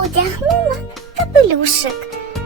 одягнула капелюшик.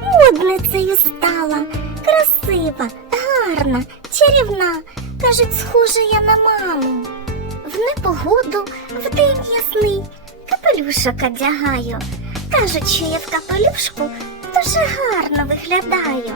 Модницею стала, красива, гарна, чарівна. Кажуть, схожа я на маму. В непогоду в день ясний капелюшок одягаю. Кажуть, що я в капелюшку дуже гарно виглядаю.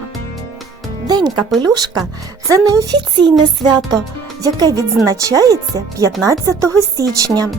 День капелюшка це неофіційне свято, яке відзначається 15 січня.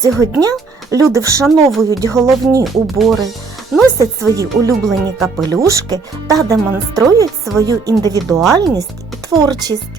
Цього дня люди вшановують головні убори, носять свої улюблені капелюшки та демонструють свою індивідуальність і творчість.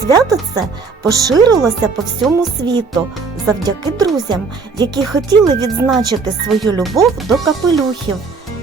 Свято це поширилося по всьому світу завдяки друзям, які хотіли відзначити свою любов до капелюхів,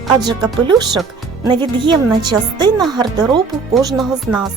адже капелюшок невід'ємна частина гардеробу кожного з нас.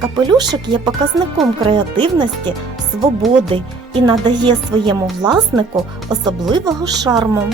Капелюшок є показником креативності, свободи і надає своєму власнику особливого шарму.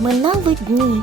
Минали дні,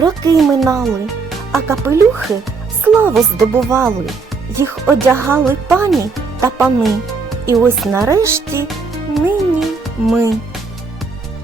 роки минали, а капелюхи славу здобували, їх одягали пані та пани. І ось нарешті нині ми.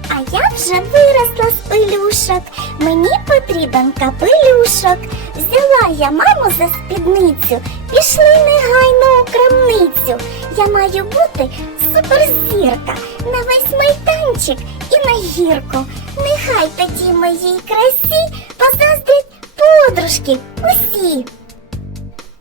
А я вже виросла з пилюшок, мені потрібен капелюшок. Взяла я маму за спідницю, пішли негайно у крамницю. Я маю бути суперзірка на весь майданчик і на гірку. Нехай тоді моїй красі позаздрять подружки усі.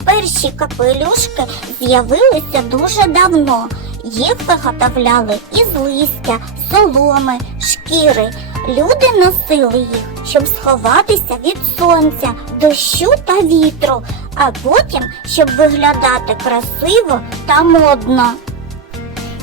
Перші капелюшки з'явилися дуже давно. Їх виготовляли із листя, соломи, шкіри. Люди носили їх, щоб сховатися від сонця, дощу та вітру, а потім, щоб виглядати красиво та модно.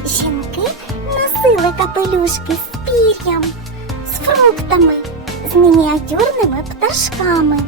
Жінки носили капелюшки з пір'ям, з фруктами, з мініатюрними пташками.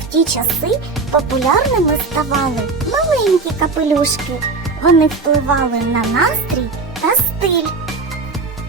В ті часи популярними ставали маленькі капелюшки. Вони впливали на настрій та стиль.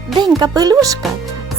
День капелюшка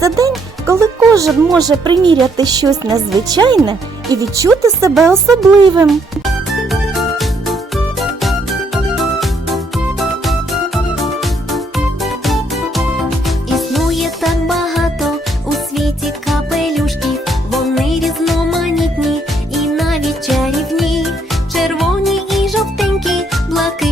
це день, коли кожен може приміряти щось незвичайне і відчути себе особливим.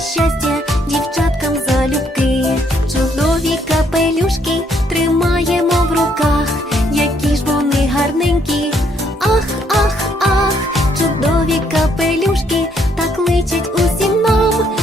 Щастя дівчаткам залюбки. Чудові капелюшки тримаємо в руках, які ж вони гарненькі. Ах, ах, ах, чудові капелюшки так личать усім нам.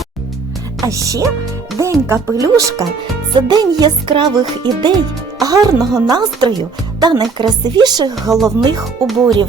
А ще День капелюшка це день яскравих ідей, гарного настрою та найкрасивіших головних уборів.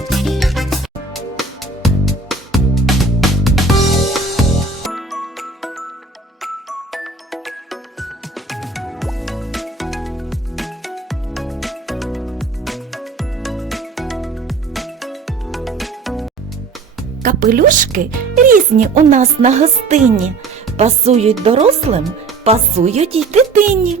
Капелюшки різні у нас на гостині, пасують дорослим, пасують й дитині.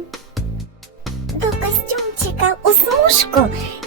До костюмчика у смужку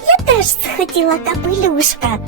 я теж схотіла капелюшка.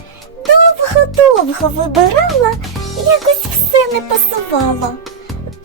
Довго-довго вибирала, якось все не пасувало.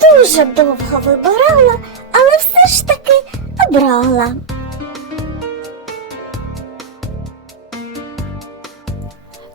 Дуже довго вибирала, але все ж таки обрала.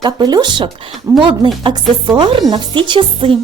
Капелюшок модний аксесуар на всі часи.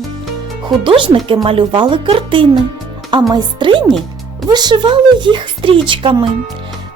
Художники малювали картини, а майстрині вишивали їх стрічками.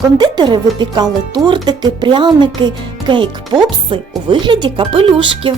Кондитери випікали тортики, пряники, кейк-попси у вигляді капелюшків.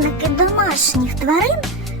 Власники домашніх тварин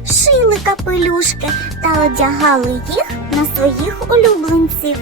шили капелюшки та одягали їх на своїх улюбленців.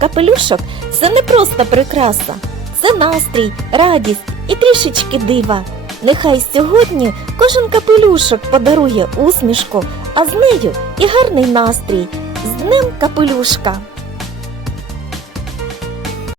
Капелюшок це не просто прикраса, це настрій, радість і трішечки дива. Нехай сьогодні кожен капелюшок подарує усмішку, а з нею і гарний настрій. З Днем капелюшка!